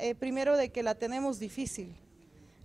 Eh, primero de que la tenemos difícil.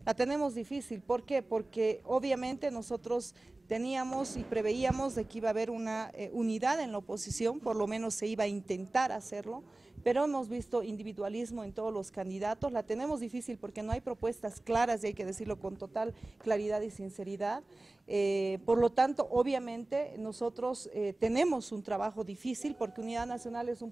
La tenemos difícil. ¿Por qué? Porque obviamente nosotros teníamos y preveíamos de que iba a haber una eh, unidad en la oposición, por lo menos se iba a intentar hacerlo, pero hemos visto individualismo en todos los candidatos. La tenemos difícil porque no hay propuestas claras y hay que decirlo con total claridad y sinceridad. Eh, por lo tanto, obviamente nosotros tenemos un trabajo difícil porque Unidad Nacional es un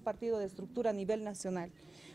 partido de estructura a nivel nacional.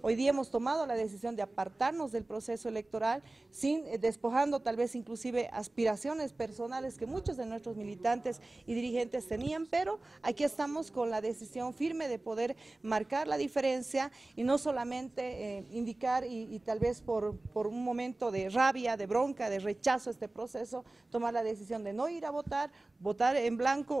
Hoy día hemos tomado la decisión de apartarnos del proceso electoral, sin eh, despojando tal vez inclusive aspiraciones personales que muchos de nuestros militantes y dirigentes tenían, pero aquí estamos con la decisión firme de poder marcar la diferencia y no solamente eh, indicar y, tal vez por, por un momento de rabia, de bronca, de rechazo a este proceso, tomar la decisión de no ir a votar, votar en blanco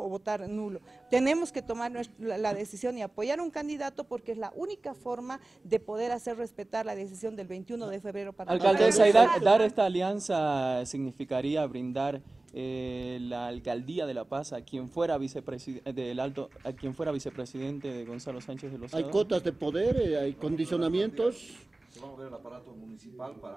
o votar nulo. Tenemos que tomar la decisión y apoyar un candidato porque es la única forma de poder hacer respetar la decisión del 21 de febrero para Alcaldesa, y dar, dar, esta alianza significaría brindar eh, la alcaldía de La Paz a quien fuera vicepresidente del alto, a quien fuera vicepresidente de Gonzalo Sánchez de los Hay cotas de poder, eh, hay condicionamientos. ¿Se va a mover el aparato municipal para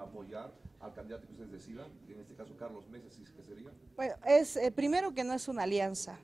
apoyar al candidato que ustedes decidan? En este caso, Carlos Meses, ¿qué sería? Bueno, es, eh, primero que no es una alianza.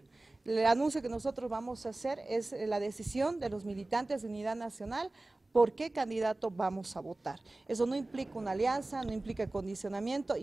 El anuncio que nosotros vamos a hacer es la decisión de los militantes de Unidad Nacional por qué candidato vamos a votar. Eso no implica una alianza, no implica condicionamiento.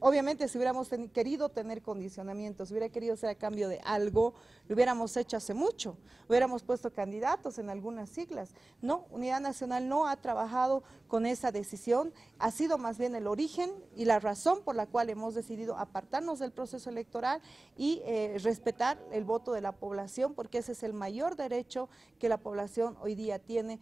Obviamente si hubiéramos querido tener condicionamientos, si hubiera querido ser a cambio de algo, lo hubiéramos hecho hace mucho, hubiéramos puesto candidatos en algunas siglas. No, Unidad Nacional no ha trabajado con esa decisión, ha sido más bien el origen y la razón por la cual hemos decidido apartarnos del proceso electoral y eh, respetar el voto de la población, porque ese es el mayor derecho que la población hoy día tiene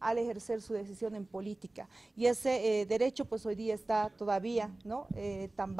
al ejercer su decisión en política. Y ese eh, derecho pues hoy día está todavía ¿no? Eh, tan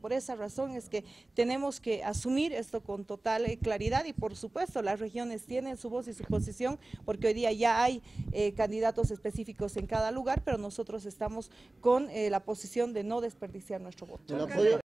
por esa razón es que tenemos que asumir esto con total eh, claridad y por supuesto las regiones tienen su voz y su posición porque hoy día ya hay eh, candidatos específicos en cada lugar, pero nosotros estamos con eh, la posición de no desperdiciar nuestro voto.